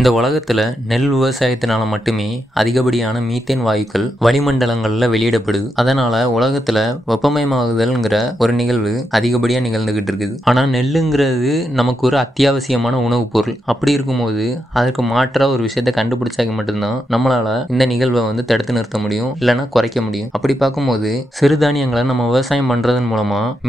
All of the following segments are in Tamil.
இந்த உலகத்தில் நெல் விவசாயத்தினால மட்டுமே அதிகப்படியான மீத்தேன் வாயுக்கள் வளிமண்டலங்களில் வெளியிடப்படுது. அதனால உலகத்தில் வெப்பமயமாகுதல்ங்கிற ஒரு நிகழ்வு அதிகப்படியாக நிகழ்ந்துகிட்டு இருக்குது. ஆனால் நெல்லுங்கிறது நமக்கு ஒரு அத்தியாவசியமான உணவுப் பொருள். அப்படி இருக்கும்போது அதற்கு மாற்றாக ஒரு விஷயத்தை கண்டுபிடிச்சாக்க மட்டும்தான் நம்மளால் இந்த நிகழ்வை வந்து தடுத்து நிறுத்த முடியும் இல்லைன்னா குறைக்க முடியும். அப்படி பார்க்கும்போது சிறுதானியங்களை நம்ம விவசாயம் பண்ணுறதன் மூலமாக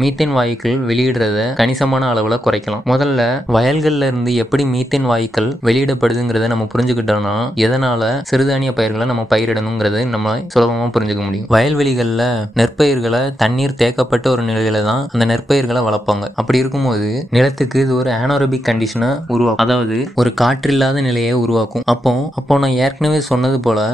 மீத்தேன் வாயுக்கள் வெளியிடுறத கணிசமான அளவில் குறைக்கலாம். முதல்ல வயல்களில் இருந்து எப்படி மீத்தேன் வாயுக்கள் வெளியிடப்படுது வெளியிடப்படுதுங்கிறத நம்ம புரிஞ்சுக்கிட்டோம்னா எதனால சிறுதானிய பயிர்களை நம்ம பயிரிடணுங்கிறத நம்ம சுலபமா புரிஞ்சுக்க முடியும். வயல்வெளிகளில் நெற்பயிர்களை தண்ணீர் தேக்கப்பட்ட ஒரு நிலையில தான் அந்த நெற்பயிர்களை வளர்ப்பாங்க. அப்படி இருக்கும்போது நிலத்துக்கு இது ஒரு ஆனோரபிக் கண்டிஷனை உருவாக்கும். அதாவது ஒரு காற்றில்லாத நிலையை உருவாக்கும். அப்போ அப்போ நான் ஏற்கனவே சொன்னது போல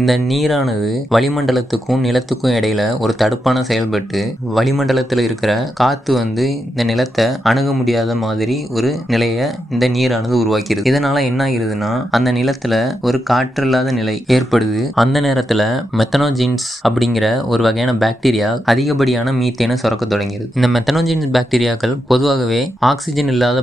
இந்த நீரானது வளிமண்டலத்துக்கும் நிலத்துக்கும் இடையில ஒரு தடுப்பான செயல்பட்டு வளிமண்டலத்தில் இருக்கிற காத்து வந்து இந்த நிலத்தை அணுக முடியாத மாதிரி ஒரு நிலையை இந்த நீரானது உருவாக்கிடுது இதனால என்ன ஆகிருதுன்னா அந்த நிலத்துல ஒரு காற்றில்லாத நிலை ஏற்படுது. அந்த நேரத்துல மெத்தனோஜின்ஸ் அப்படிங்கிற ஒரு வகையான பாக்டீரியா அதிகப்படியான மீத்தேனை சுரக்க தொடங்கிடுது இந்த மெத்தனோஜின்ஸ் பாக்டீரியாக்கள் பொதுவாகவே ஆக்சிஜன் இல்லாத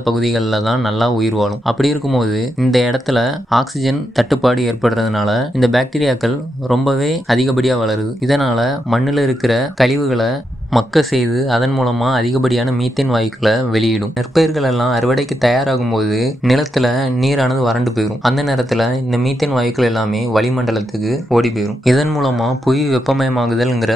பகுதிகளில் தான் நல்லா உயிர் வாழும். அப்படி இருக்கும்போது இந்த இடத்துல ஆக்சிஜன் தட்டுப்பாடு ஏற்படுறதுனால இந்த பாக்டீரியாக்கள் ரொம்பவே அதிகப்படியாக வளருது. இதனால மண்ணில் இருக்கிற கழிவுகளை மக்க செய்து அதன் மூலமாக அதிகப்படியான மீத்தேன் வாயுக்களை வெளியிடும். நெற்பயிர்கள் எல்லாம் அறுவடைக்கு தயாராகும் போது நிலத்தில் நீரானது வறண்டு போயிடும் அந்த நேரத்தில் இந்த மீத்தேன் வாயுக்கள் எல்லாமே வளிமண்டலத்துக்கு ஓடி போயிடும் இதன் மூலமாக புவி வெப்பமயமாகுதல்ங்கிற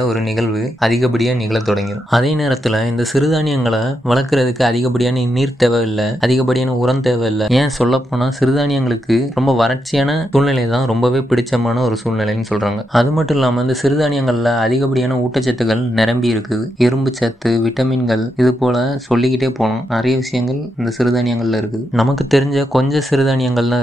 ஒரு நிகழ்வு அதிகப்படியாக நிகழ தொடங்கிடும் அதே நேரத்தில் இந்த சிறுதானியங்களை வளர்க்குறதுக்கு அதிகப்படியான நீர் தேவையில்லை அதிகப்படியான உரம் தேவையில்லை. ஏன் சொல்லப்போனால் சிறுதானியங்களுக்கு ரொம்ப வறட்சியான சூழ்நிலை தான் ரொம்பவே பிடிச்சமான ஒரு சூழ்நிலைன்னு சொல்கிறாங்க அது மட்டும் இல்லாமல் இந்த சிறுதானியங்களில் அதிகப்படியான ஊட்டச்சத்துக்கள் நிரம்பி இருக்குது. இரும்பு சத்து விட்டமின்கள் இது போல சொல்லிக்கிட்டே போகலாம். நிறைய விஷயங்கள் இந்த சிறுதானியங்கள்ல இருக்குது. நமக்கு தெரிஞ்ச கொஞ்சம் சிறுதானியங்கள் தான்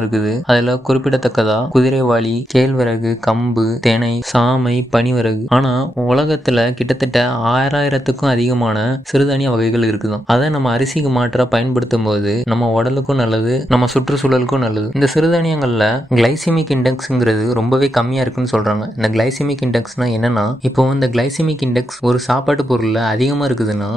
இருக்குது. அதுல குறிப்பிடத்தக்கதா குதிரைவாளி கேழ்வரகு கம்பு தேனை சாமை பனிவரகு. ஆனா உலகத்துல கிட்டத்தட்ட ஆறாயிரத்துக்கும் அதிகமான சிறுதானிய வகைகள் இருக்குதான் அதை நம்ம அரிசிக்கு மாற்றா பயன்படுத்தும் போது நம்ம உடலுக்கும் நல்லது நம்ம சுற்றுச்சூழலுக்கும் நல்லது. இந்த சிறுதானியங்கள்ல கிளைசிமிக் இண்டெக்ஸ்ங்கிறது ரொம்பவே கம்மியா இருக்குன்னு சொல்றாங்க. இந்த கிளைசிமிக் இண்டெக்ஸ்னா என்னன்னா இப்போ இந்த கிளைசிமிக் இண்டெக்ஸ் ஒரு சாப்பாட்டு பொருளில் அதிகமாக இருக்குதுன்னா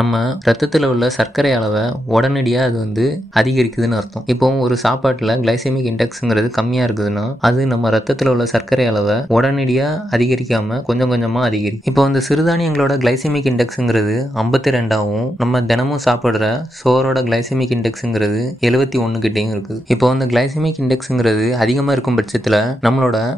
நம்ம ரத்தத்தில் உள்ள சர்க்கரை அளவை உடனடியாக அது வந்து அதிகரிக்குதுன்னு அர்த்தம். இப்போ ஒரு சாப்பாட்டில் கிளைசமிக் இண்டெக்ஸுங்கிறது கம்மியாக இருக்குதுன்னா அது நம்ம ரத்தத்தில் உள்ள சர்க்கரை அளவை உடனடியாக அதிகரிக்காமல் கொஞ்சம் கொஞ்சமாக அதிகரிக்கும் இப்போ இந்த சிறுதானியங்களோட கிளைசமிக் இண்டெக்ஸுங்கிறது ஐம்பத்தி ரெண்டாவும் நம்ம தினமும் சாப்பிட்ற சோறோட கிளைசமிக் இண்டெக்ஸுங்கிறது எழுபத்தி ஒன்று கிட்டேயும் இருக்குது. இப்போ இந்த கிளைசமிக் இண்டெக்ஸுங்கிறது அதிகமாக இருக்கும் பட்சத்தில் நம்மளோட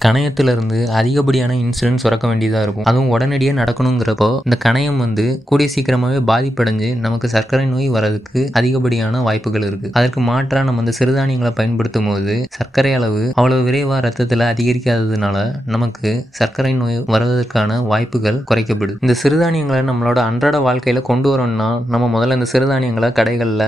கணையத்திலிருந்து அதிகப்படியான இன்சுலின் சுரக்க வேண்டியதாக இருக்கும். அதுவும் உடனடியாக நடக்கணுங்கிறப்போ இந்த கணையம் வந்து கூடிய சீக்கிரமாகவே பாதிப்படைஞ்சு நமக்கு சர்க்கரை நோய் வரதுக்கு அதிகப்படியான வாய்ப்புகள் இருக்குது அதற்கு மாற்றாக நம்ம அந்த சிறுதானியங்களை பயன்படுத்தும் போது சர்க்கரை அளவு அவ்வளவு விரைவாக ரத்தத்தில் அதிகரிக்காததுனால நமக்கு சர்க்கரை நோய் வருவதற்கான வாய்ப்புகள் குறைக்கப்படுது. இந்த சிறுதானியங்களை நம்மளோட அன்றாட வாழ்க்கையில் கொண்டு வரோம்னா நம்ம முதல்ல இந்த சிறுதானியங்களை கடைகளில்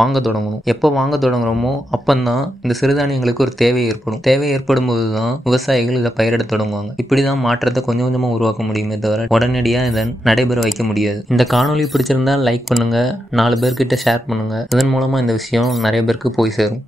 வாங்க தொடங்கணும். எப்போ வாங்க தொடங்குறோமோ அப்பந்தான் இந்த சிறுதானியங்களுக்கு ஒரு தேவை ஏற்படும். தேவை ஏற்படும் போது தான் விவசாயிகள் இதை பயிரிட தொடங்குவாங்க. இப்படி தான் மாற்றத்தை கொஞ்சம் கொஞ்சமாக உருவாக்க முடியுமே தவிர உடனடியாக இதை நடைபெற வைக்க முடியும் முடியாது. இந்த காணொலி பிடிச்சிருந்தா லைக் பண்ணுங்க. நாலு பேர்கிட்ட ஷேர் பண்ணுங்க. இதன் மூலமா இந்த விஷயம் நிறைய பேருக்கு போய் சேரும்.